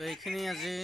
তো এইখিনি আজি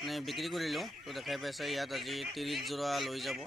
মানে বিক্ৰী কৰিলোঁ তো দেখাই পাইছে ইয়াত আজি ত্ৰিছ যোৰা লৈ যাব।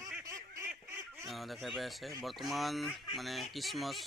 দেখাই পাই আছে। বৰ্তমান মানে খ্ৰীষ্টমাছ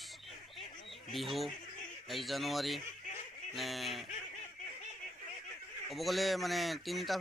বিহু এক জানুৱাৰী মানে ক'ব গ'লে মানে তিনিটা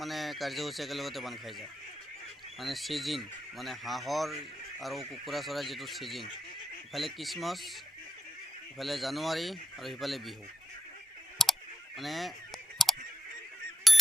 মানে কাৰ্যসূচী একেলগতে বান্ধ খাই যায়। মানে ছিজিন মানে হাঁহৰ আৰু কুকুৰা চৰাইৰ যিটো ছিজিন ইফালে খ্ৰীষ্টমাছ ইফালে জানুৱাৰী আৰু সিফালে বিহু। মানে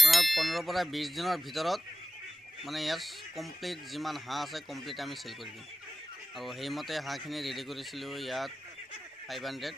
আপোনাৰ পোন্ধৰৰ পৰা বিছ দিনৰ ভিতৰত মানে ইয়াৰ কমপ্লিট যিমান হাঁহ আছে কমপ্লিট আমি চেল কৰি দিম। আৰু সেইমতে হাঁহখিনি ৰেডি কৰিছিলোঁ ইয়াত ফাইভ হাণ্ড্ৰেড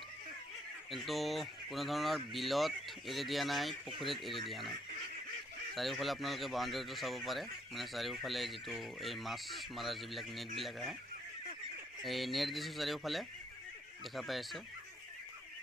কিন্তু কোনো ধৰণৰ বিলত এৰি দিয়া নাই পুখুৰীত এৰি দিয়া নাই। চাৰিওফালে আপোনালোকে বাউণ্ডেৰীটো চাব পাৰে। মানে চাৰিওফালে যিটো এই মাছ মৰা যিবিলাক নেটবিলাক আহে এই নেট দিছোঁ চাৰিওফালে দেখা পাই আছে।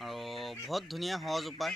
আৰু বহুত ধুনীয়া সহজ উপায়।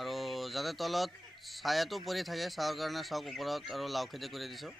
আৰু যাতে তলত ছায়াটো পৰি থাকে ছাঁৰ কাৰণে চাওক ওপৰত আৰু লাও খেতি কৰি দিছোঁ।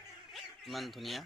ইমান ধুনীয়া।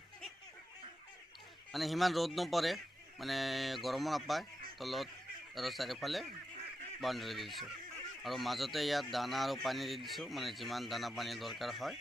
মানে সিমান ৰ'দ নপৰে মানে গৰমো নাপায় তলত আৰু চাৰিওফালে বাউণ্ডেৰী দি দিছোঁ। আৰু মাজতে ইয়াত দানা আৰু পানী দি দিছোঁ মানে যিমান দানা পানী দৰকাৰ হয়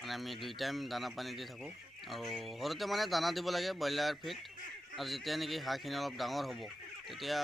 মানে আমি দুই টাইম দানা পানী দি থাকোঁ। আৰু সৰুতে মানে দানা দিব লাগে ব্ৰইলাৰ ফিড আৰু যেতিয়া নেকি হাঁহখিনি অলপ ডাঙৰ হ'ব তেতিয়া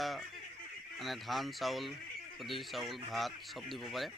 মানে ধান চাউল খুদি চাউল ভাত চব দিব পাৰে।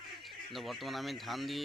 কিন্তু বৰ্তমান আমি ধান দি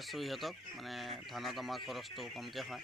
আছোঁ সিহঁতক মানে ধানত আমাৰ খৰচটো কমকৈ হয়।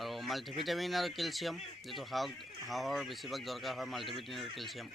আৰু মাল্টিভিটামিন আৰু কেলছিয়াম যিটো হাঁহক হাঁহৰ বেছিভাগ দৰকাৰ হয় মাল্টিভিটামিন আৰু কেলছিয়াম।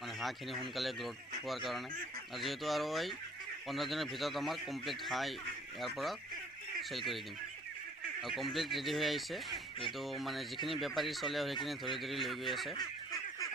মানে হাঁহখিনি সোনকালে গ্ৰ'থ হোৱাৰ কাৰণে। আৰু যিহেতু আৰু এই পোন্ধৰ দিনৰ ভিতৰত আমাৰ কমপ্লিট হাঁহ ইয়াৰ পৰা চেল কৰি দিম। আৰু কমপ্লিট ৰেডি হৈ আহিছে। যিটো মানে যিখিনি বেপাৰী চলে সেইখিনি ধৰি ধৰি লৈ গৈ আছে।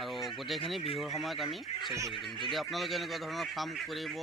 আৰু গোটেইখিনি বিহুৰ সময়ত আমি চেল কৰি দিম। যদি আপোনালোকে এনেকুৱা ধৰণৰ ফাৰ্ম কৰিব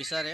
বিচাৰে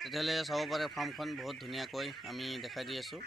তেতিয়াহ'লে চাব পাৰে ফাৰ্মখন বহুত ধুনীয়াকৈ আমি দেখাই দি আছোঁ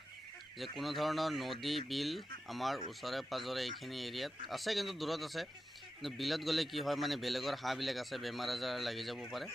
যে কোনো ধৰণৰ নদী বিল আমাৰ ওচৰে পাঁজৰে এইখিনি এৰিয়াত আছে কিন্তু দূৰত আছে। কিন্তু বিলত গ'লে কি হয় মানে বেলেগৰ হাঁহবিলাক আছে বেমাৰ আজাৰ লাগি যাব পাৰে।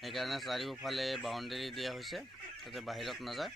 সেইকাৰণে চাৰিওফালে বাউণ্ডেৰী দিয়া হৈছে যাতে বাহিৰত নাযায়।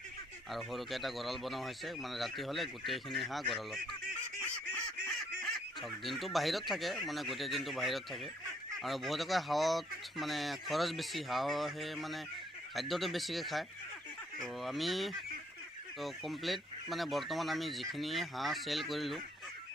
আৰু সৰুকৈ এটা গঁৰাল বনোৱা হৈছে মানে ৰাতি হ'লে গোটেইখিনি হাঁহ গঁৰালত দিনটো বাহিৰত থাকে মানে গোটেই দিনটো বাহিৰত থাকে। আৰু বহুতকৈ হাঁহত মানে খৰচ বেছি হাঁহে মানে খাদ্যটো বেছিকৈ খায়। তো আমি তো কমপ্লিট মানে বৰ্তমান আমি যিখিনি হাঁহ চেল কৰিলোঁ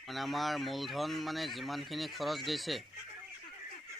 মানে আমাৰ মূলধন মানে যিমানখিনি খৰচ গৈছে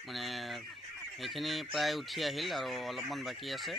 মানে সেইখিনি প্ৰায় উঠি আহিল আৰু অলপমান বাকী আছে।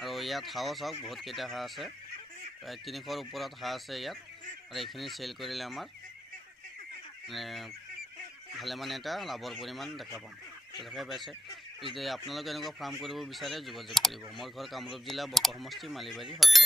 আৰু ইয়াত হাঁহো চাওক বহুতকেইটা হাঁহ আছে। প্ৰায় তিনিশৰ ওপৰত হাঁহ আছে ইয়াত আৰু এইখিনি চেল কৰিলে আমাৰ মানে ভালেমান এটা লাভৰ পৰিমাণ দেখা পাম। দেখাই পাইছে যদি আপোনালোকে এনেকুৱা ফাৰ্ম কৰিব বিচাৰে যোগাযোগ কৰিব। মোৰ ঘৰ কামৰূপ জিলা বক সমষ্টি মালিবাৰী সত্ৰ।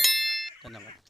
ধন্যবাদ।